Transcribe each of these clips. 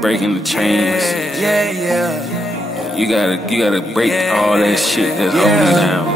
Breaking the chains. Yeah, yeah, You gotta, you gotta break all that shit that's holding you down.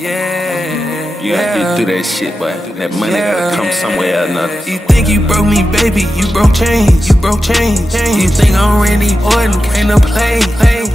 yeah. You gotta get through that shit, but that money gotta come somewhere or another. You think you broke me, baby? You broke chains. You broke chains. You think I'm Randy Orton? Can't no play. Play.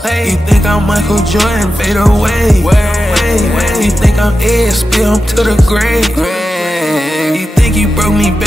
Play. You think I'm Michael Jordan? Fade away. Way. Way. You think I'm Ed? Spill him to the grave. You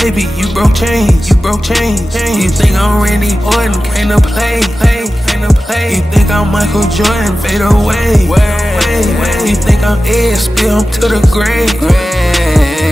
baby? You broke chains. You broke chains. You think I'm Randy Orton? Can't play. Play. Can't play. You think I'm Michael Jordan? Fade away. Way. You think I'm Ed? Spill him to the grave.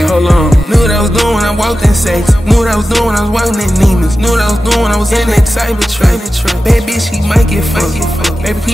Hold on. Knew what I was doing when I walked in sex. Knew what I was doing when I was walking in demons. Knew what I was doing when I was in that cyber trap. Bitch, she might get. Baby,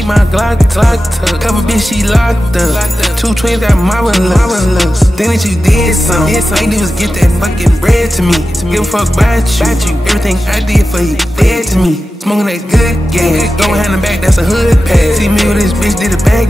keep my Glock locked up. Cover bitch, she locked up. Two twins got marvelous. Then that you did something. All you did was get that fucking bread to me. Give a fuck about you. Everything I did for you, dead to me. Smoking that good gas. Going hand and back, that's a hood pass. See me with this bitch, did a back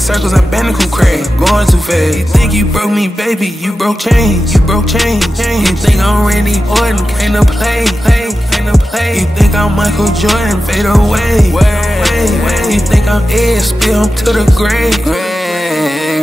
circles, I bandicoot crack. Going too fast. You think you broke me, baby? You broke chains. You broke chains. You think I'm Randy Orton? Can't no play. Play. Can't no play. You think I'm Michael Jordan? Fade away. Way. You think I'm Ed? Spill him to the grave.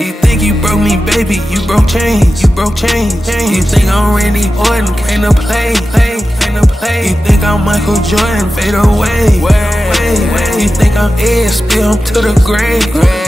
You think you broke me, baby? You broke chains. You broke chains. You think I'm Randy Orton? Can't no play. Play. No play. You think I'm Michael Jordan? Fade away. Where away, way. You think I'm Ed? Spill him to the grave. grave.